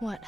What?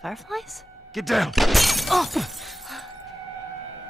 Fireflies? Get down! Oh!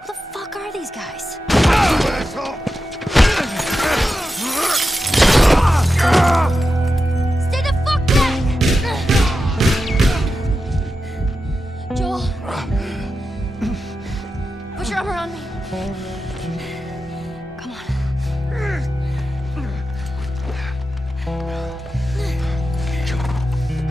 Who the fuck are these guys? Stay the fuck back! Joel! Put your arm around me.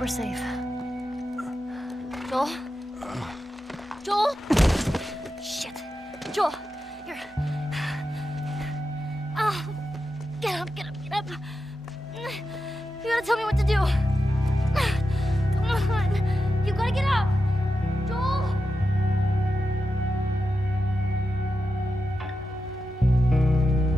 We're safe. Joel? Joel? Shit. Joel,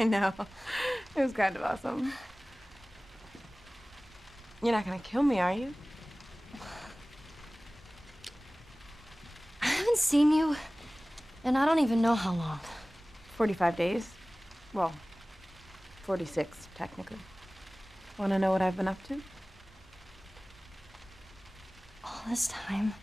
I know. It was kind of awesome. You're not gonna kill me, are you? I haven't seen you, and I don't even know how long. 45 days. Well, 46, technically. Wanna know what I've been up to? All this time,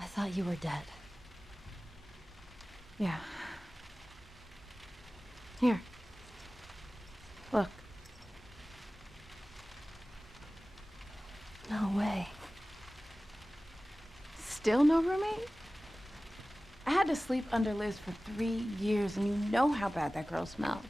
I thought you were dead. Yeah. Here. Look. No way. Still no roommate? I had to sleep under Liz for three years, and you know how bad that girl smelled.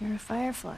You're a firefly.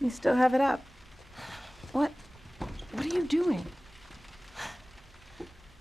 You still have it up. What? What are you doing?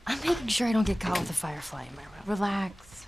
I'm making sure I don't get caught with a firefly in my room. Relax.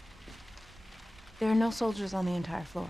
There are no soldiers on the entire floor.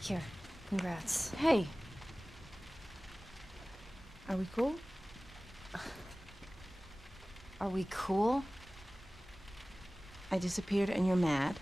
Here, congrats. Hey. Are we cool? Are we cool? I disappeared and you're mad.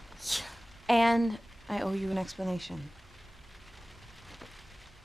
And I owe you an explanation.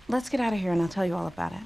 Let's get out of here and I'll tell you all about it.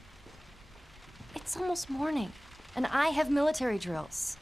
It's almost morning, and I have military drills.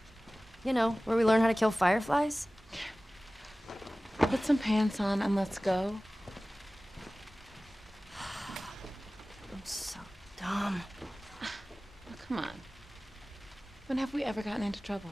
You know, where we learn how to kill fireflies. Put some pants on and let's go. I'm so dumb. Oh, come on. When have we ever gotten into trouble?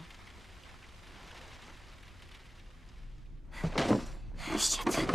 Shit.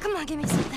Come on, give me something.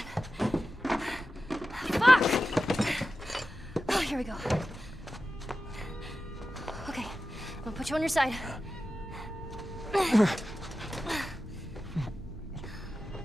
On your side.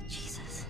Jesus.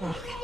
I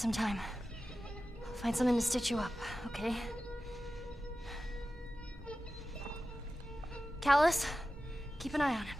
some time. I'll find something to stitch you up, okay? Callus, keep an eye on him.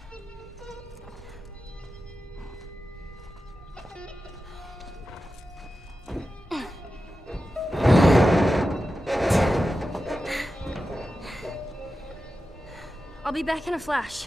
I'll be back in a flash.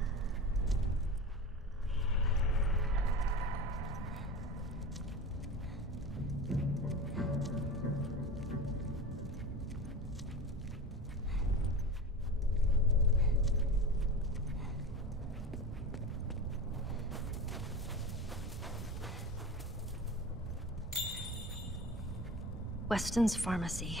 Weston's Pharmacy.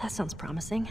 That sounds promising.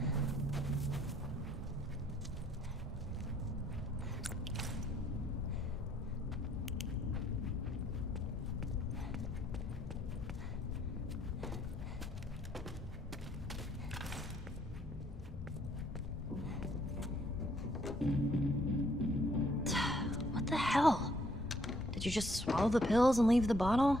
The pills and leave the bottle?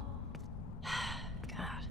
God.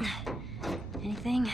Anything?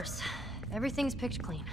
Course, everything's picked clean.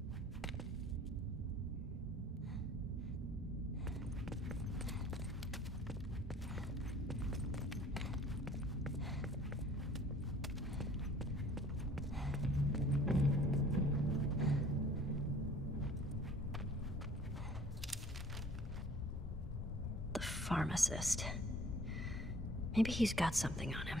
He's got something on him.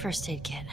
First aid kit.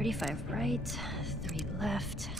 35 right, 3 left,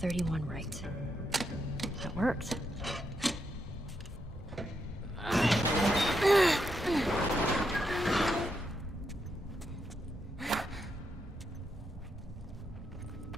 31 right. That worked.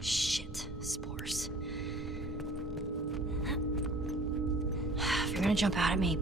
Shit, spores. If you're gonna jump out at me,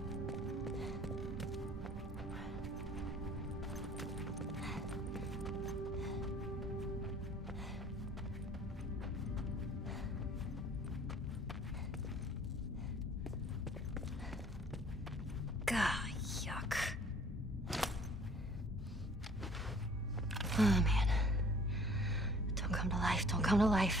come to life, don't come to life.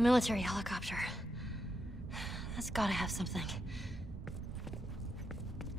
A military helicopter. That's gotta have something.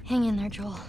Hang in there, Joel.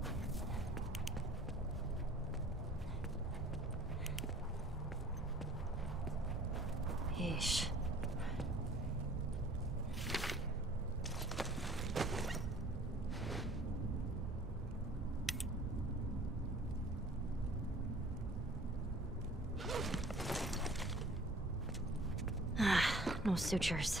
Ah, no sutures.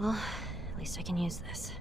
Well, at least I can use this.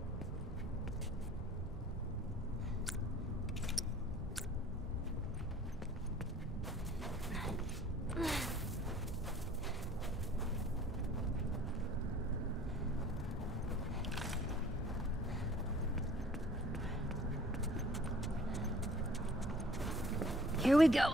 Here we go.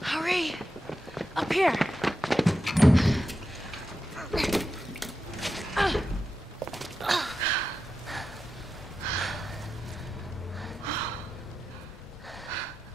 Hurry! Up here!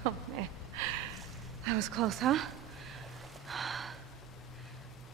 Oh, man. That was close, huh?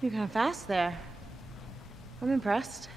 You're kind of fast there. I'm impressed.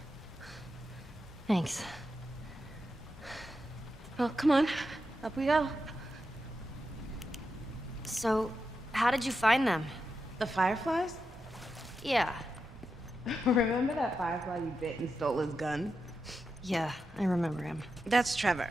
Thanks. Well, come on. Up we go. So, how did you find them? The fireflies? Yeah. Remember that firefly you bit and stole his gun? Yeah, I remember him. That's Trevor.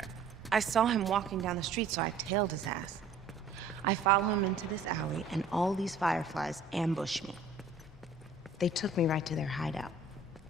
I saw him walking down the street, so I tailed his ass. I follow him into this alley, and all these fireflies ambush me. They took me right to their hideout.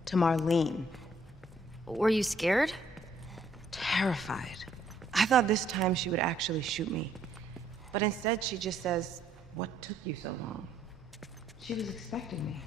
To Marlene. Were you scared? Terrified. I thought this time she would actually shoot me. But instead, she just says, What took you so long? She was expecting me.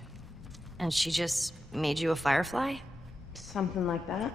And she just made you a firefly? Something like that.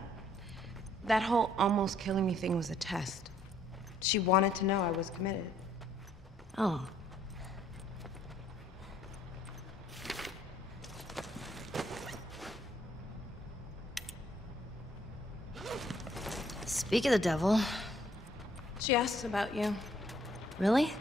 That whole almost killing me thing was a test. She wanted to know I was committed. Oh. Speak of the devil, she asks about you. Really?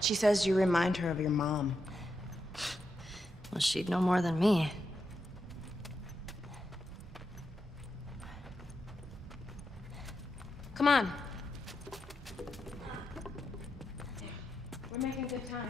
She says you remind her of your mom. Well, she'd know more than me. Come on. We're making good time.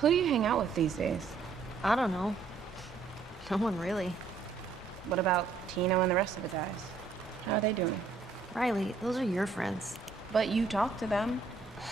Who do you hang out with these days? I don't know. No one really. What about Tino and the rest of the guys? How are they doing? Riley, those are your friends. But you talk to them.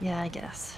Yeah, I guess.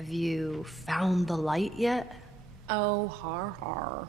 Have you found the light yet? Oh, har har.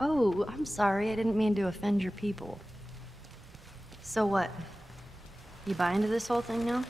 Oh, I'm sorry. I didn't mean to offend your people. So what? You buy into this whole thing now?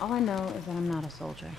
All I know is that I'm not a soldier.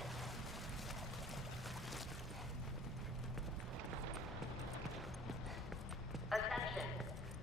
Attention.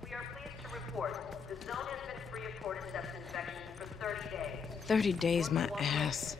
We are pleased to report the zone has been free of cordyceps infections for 30 days. 30 days, my ass.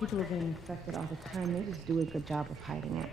People are getting infected all the time. They just do a good job of hiding it.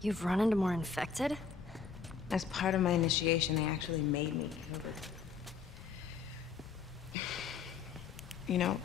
You've run into more infected? As part of my initiation, they actually made me kill this. You know,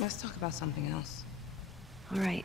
let's talk about something else. All right.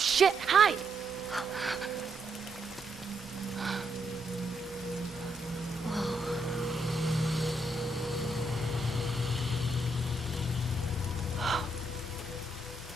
Shit, hide!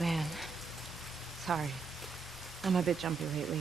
Man, sorry. I'm a bit jumpy lately.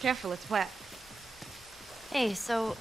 Careful, it's wet. Hey, so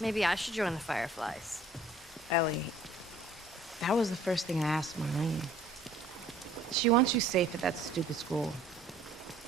maybe I should join the Fireflies. Ellie, that was the first thing I asked Marlene. She wants you safe at that stupid school.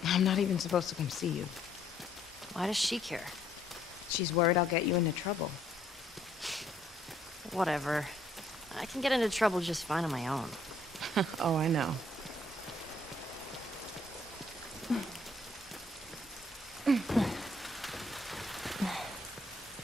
I'm not even supposed to come see you. Why does she care? She's worried I'll get you into trouble. Whatever. I can get into trouble just fine on my own. oh, I know.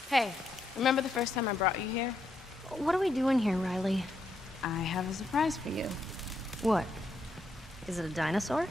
hey, remember the first time I brought you here? What are we doing here, Riley? I have a surprise for you. What? Is it a dinosaur?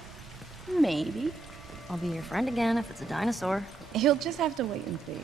Maybe. I'll be your friend again if it's a dinosaur. He'll just have to wait and see.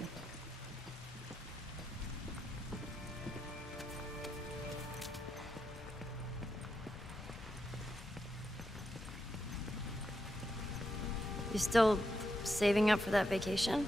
You still saving up for that vacation?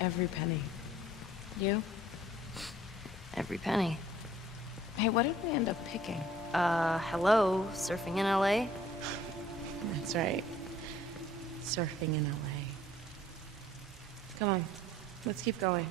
Every penny. You? Every penny. Hey, what did we end up picking? Uh, hello, surfing in LA? That's right. Surfing in LA. Come on, let's keep going.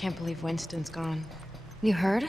Can't believe Winston's gone. You heard?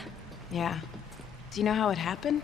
Yeah. Do you know how it happened?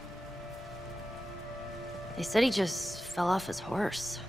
They said he just fell off his horse.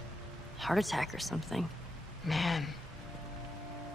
Heart attack or something. Man.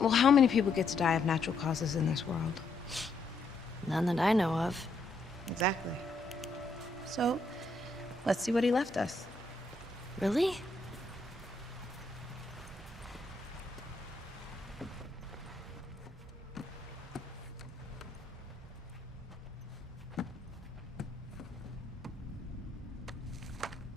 Well, how many people get to die of natural causes in this world? None that I know of. Exactly. So let's see what he left us. Really?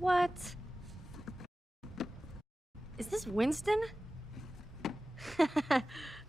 What? Is this Winston?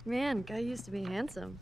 Man, guy used to be handsome.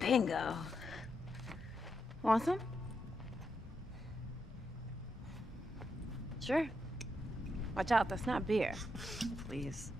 Bingo. Want some? Sure. Watch out, that's not beer. Please.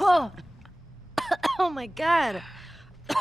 Oh! oh my god!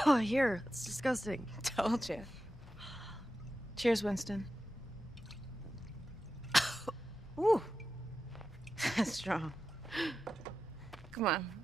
Oh, here. It's disgusting. Told you. Cheers, Winston. Ooh. Strong. Come on.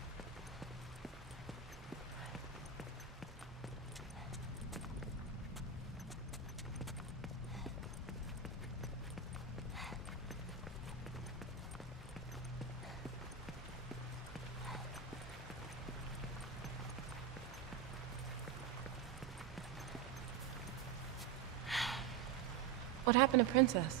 What happened to Princess?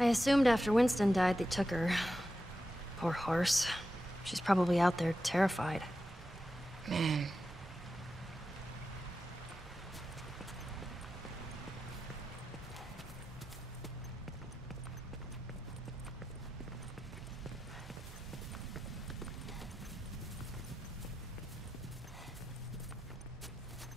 I assumed after Winston died, they took her. Poor horse. She's probably out there terrified. Man.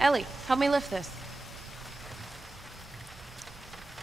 Ellie, help me lift this.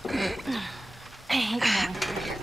I hate going through here.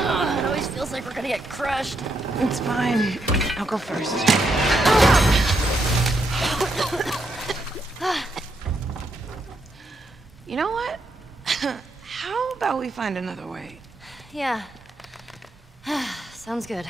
Ugh, it always feels like we're gonna get crushed. It's fine. I'll go first. you know what? How about we find another way? Yeah. Sounds good.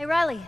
Hey, Riley.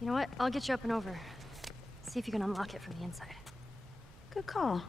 You know what? I'll get you up and over. See if you can unlock it from the inside. Good call.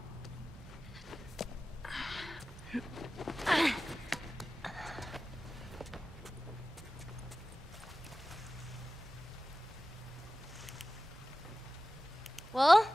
Well,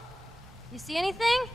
you see anything?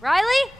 Riley?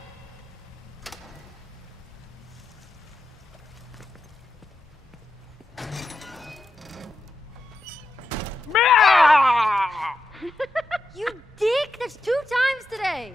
you dick! That's two times today!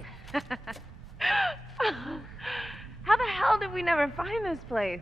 How the hell did we never find this place?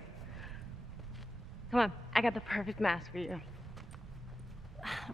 Come on, I got the perfect mask for you.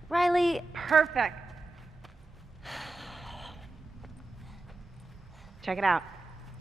Riley, Perfect. Check it out.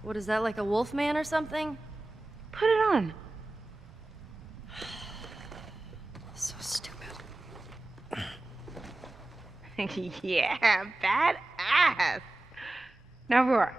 what is that, like a wolf man or something? Put it on. So stupid. yeah, badass. Now roar.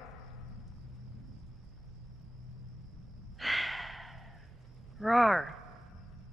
Rar.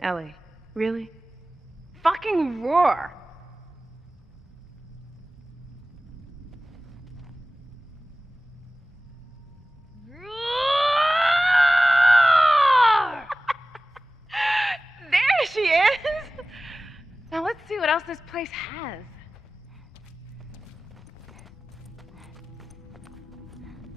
Ellie, really? Fucking roar! roar. there she is. Now let's see what else this place has.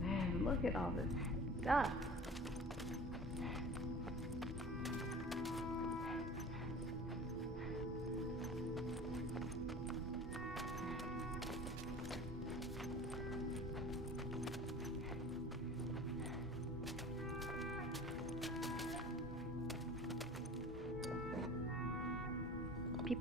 Man, look at all this stuff.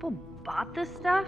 People bought this stuff?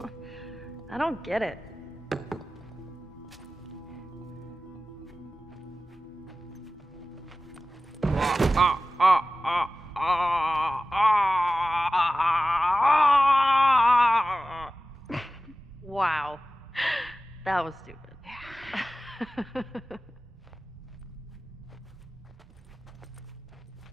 I don't get it.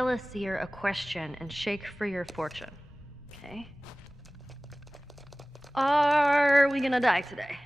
Ask Skeleseer a question and shake for your fortune. Okay. Are we gonna die today?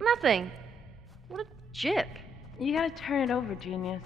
Nothing. What a jip. You gotta turn it over, genius.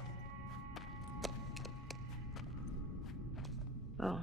Oh.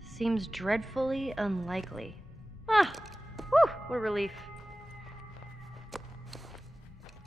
Seems dreadfully unlikely. Ah! Whew, what a relief.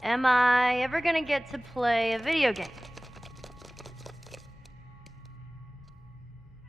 Am I ever gonna get to play a video game?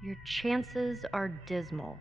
Your chances are dismal.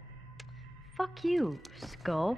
Fuck you, Skull.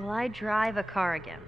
Will I drive a car again?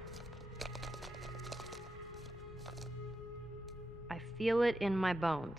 I feel it in my bones.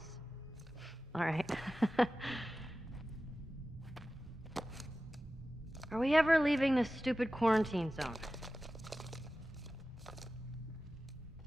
All right. we ever leaving this stupid quarantine zone?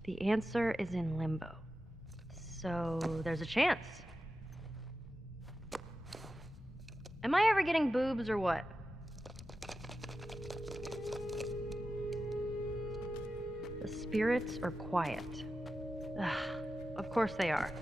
The answer is in limbo. So there's a chance. Am I ever getting boobs or what? The spirits are quiet. Ugh, of course they are.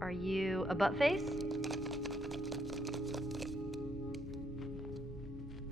Are you a butt face?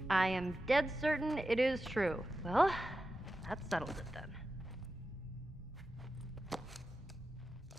I am dead certain it is true. Well, that settles it then.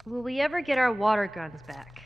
Will we ever get our water guns back?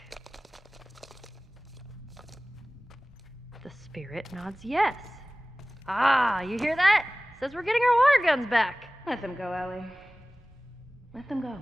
The spirit nods yes. Ah, you hear that? Says we're getting our water guns back. Let them go, Ellie. Let them go.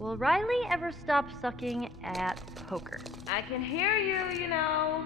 Will Riley ever stop sucking at poker? I can hear you, you know.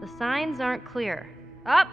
The signs aren't clear. Up!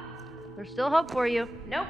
there's still hope for you. Nope.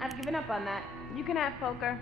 I've given up on that. You can have poker.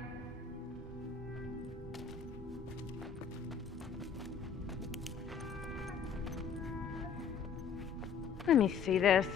Let me see this.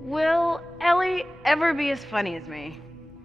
Will Ellie ever be as funny as me?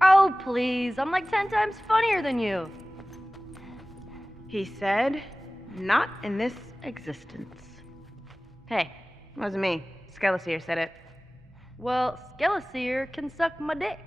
Oh, please. I'm like 10 times funnier than you. He said, not in this existence. Hey, wasn't me. Skeleseer said it. Well, Skeleseer can suck my dick.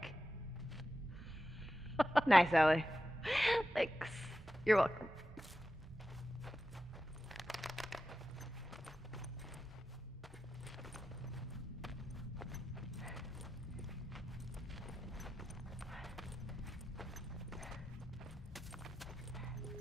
Nice, Ellie. Thanks. You're welcome.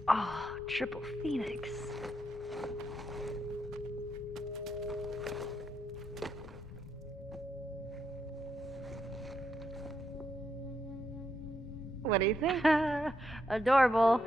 Oh, triple phoenix. What do you think? Adorable.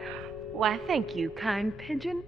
Why, thank you, kind pigeon.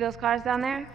Those cars down there?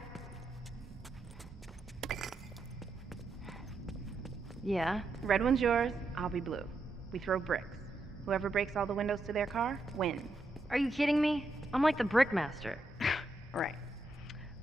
Yeah. Red one's yours, I'll be blue. We throw bricks. Whoever breaks all the windows to their car wins. Are you kidding me? I'm like the brickmaster. All right.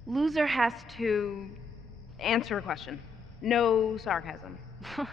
Loser has to answer a question. No sarcasm.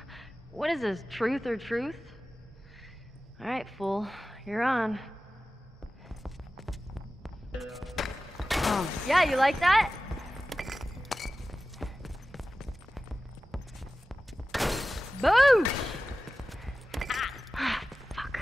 what is this, truth or truth? All right, fool. You're on. Yeah, you like that? Boosh! Ah, fuck.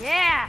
Yeah!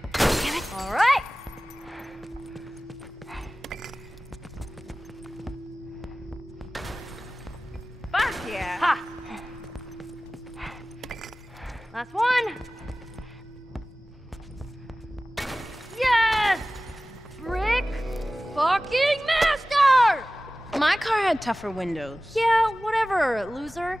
Tougher windows. Yeah, whatever, loser.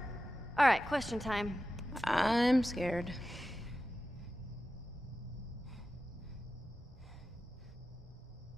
All right, question time. I'm scared.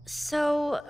So,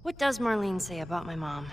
what does Marlene say about my mom?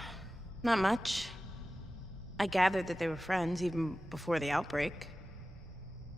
Not much. I gathered that they were friends even before the outbreak.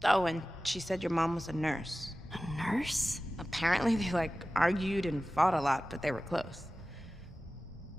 Oh, and she said your mom was a nurse. A nurse? Apparently, they like argued and fought a lot, but they were close.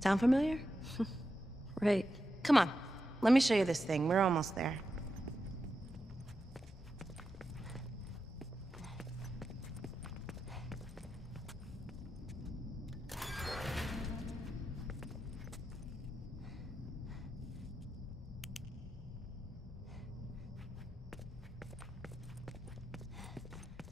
Sound familiar? Right. Come on, let me show you this thing. We're almost there.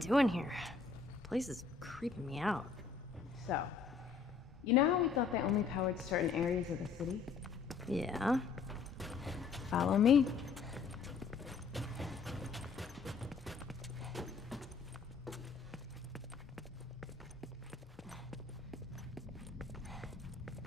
Doing here? The place is creeping me out. So, you know how we thought they only powered certain areas of the city? Yeah. Follow me.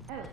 Oh,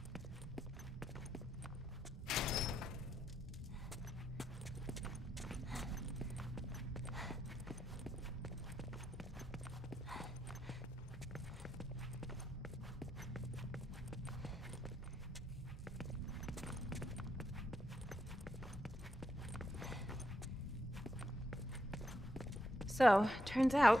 So, turns out,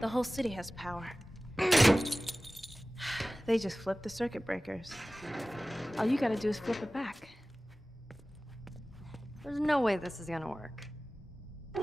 the whole city has power. they just flipped the circuit breakers. All you gotta do is flip it back. There's no way this is gonna work.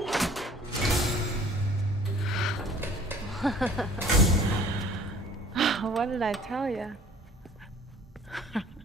what did I tell you?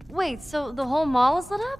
Wait, so the whole mall is lit up?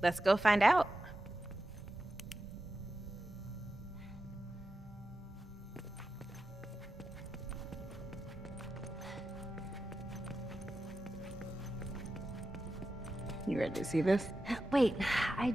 Let's go find out. You to see this? Wait, I.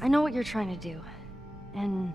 I know what you're trying to do. And.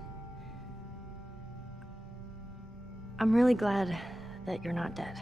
I'm really glad that you're not dead.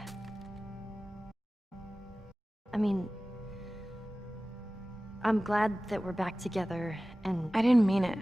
I mean. I'm glad that we're back together and. I didn't mean it.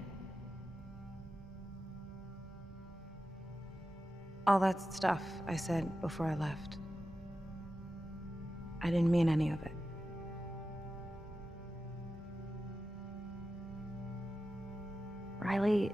All that stuff I said before I left. I didn't mean any of it. Riley.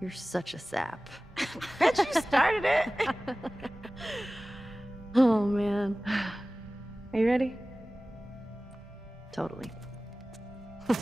You're such a sap. Bet you started it. oh, man. Are you ready? Totally.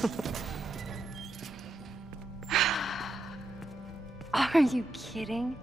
Are you kidding?